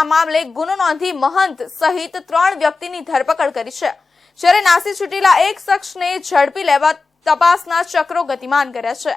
આ મામલે ગુનો નોંધી મહંત સહિત ત્રણ વ્યક્તિની ધરપકડ કરી છે. જ્યારે નાસી છૂટેલા એક શખ્સને ઝડપી લેવા તપાસના ચક્રો ગતિમાન કર્યા છે.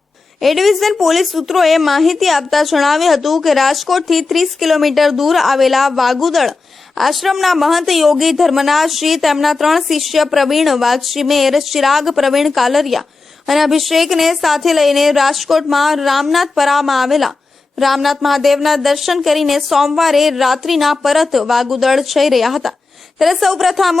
એડવિઝન પોલીસ સૂત્રોએ માહિતી આપતા જણાવ્યું હતું કે રાજકોટથી ત્રીસ કિલોમીટર દૂર આવેલા વાગુદળ આશ્રમના મહંત યોગી ધર્મનાથજી, તેમના ત્રણ શિષ્ય પ્રવીણ વાઘશીમેર ચિરાગ પ્રવીણ કાલરિયા અને અભિષેકને સાથે લઈને રાજકોટમાં રામનાથપરામાં આવેલા રામનાથ મહાદેવના દર્શન કરીને સોમવારે રાત્રિના પરત વાગુદળ જઈ રહ્યા હતા. ત્યારે સૌપ્રથમ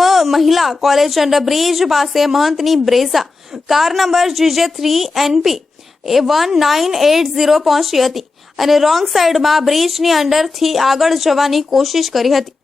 મહિલા કોલેજ અંડર બ્રિજ પાસે મહંતની Brezza. Car number GJ three NP A one nine eight zero પહોંચી હતી અને રોંગ સાઈડમાં બ્રિજની અંડરથી આગળ જવાની કોશિશ કરી હતી.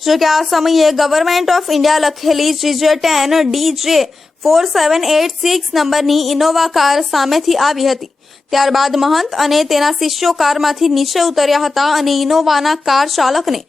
જો કે આ સમયે ગવર્મેન્ટ ઓફ ઇન્ડિયા લખેલી GJ ten DJ four seven eight six નંબરની ઇનોવા કાર સામેથી આવી હતી. ત્યારબાદ મહંત અને તેના શિષ્યો કારમાંથી નીચે ઉતર્યા હતા અને ઇનોવાના કાર ચાલકને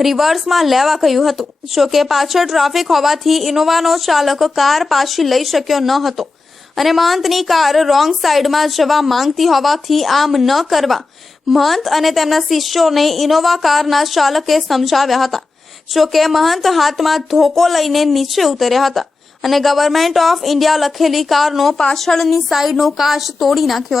રિવર્સમાં લેવા કહ્યું હતું. જો કે પાછળ ટ્રાફિક હોવાથી ઇનોવાનો ચાલક કાર પાછી લઈ શક્યો ન હતો. અને મહંતની કાર રોંગ સાઈડમાં જવા માંગતી હોવાથી આમ ન કરવા મહંત અને તેમના શિષ્યોને ઇનોવા કારના ચાલકે સમજાવ્યા હતા. જો કે મહંત હાથમાં ધોકો લઈને નીચે ઉતર્યા હતા અને ગવર્મેન્ટ ઓફ ઇન્ડિયા લખેલી કારનો પાછળની સાઈડનો કાચ તોડી નાખ્યો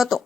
હતો.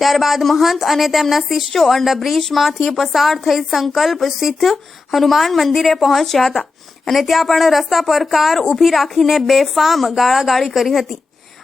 ત્યારબાદ મહંત અને તેમના શિષ્યો અંડરબ્રિજમાંથી પસાર થઈ સંકલ્પ સિદ્ધ હનુમાન મંદિરે પહોંચ્યા હતા અને ત્યાં પણ રસ્તા પર કાર ઊભી રાખીને બેફામ ગાળાગાળી કરી હતી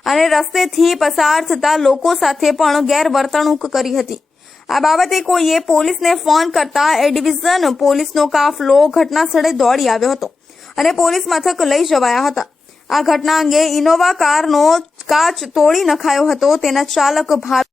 અને રસ્તેથી પસાર થતા લોકો સાથે પણ ગેરવર્તણૂક કરી હતી. આ બાબતે કોઈએ પોલીસને ફોન કરતા એ ડિવિઝન પોલીસનો કાફલો ઘટના સ્થળે દોડી આવ્યો હતો અને પોલીસ મથક લઈ જવાયા હતા. આ ઘટના અંગે ઇનોવા કારનો કાચ તોડી નખાયો હતો. તેના ચાલક ભાર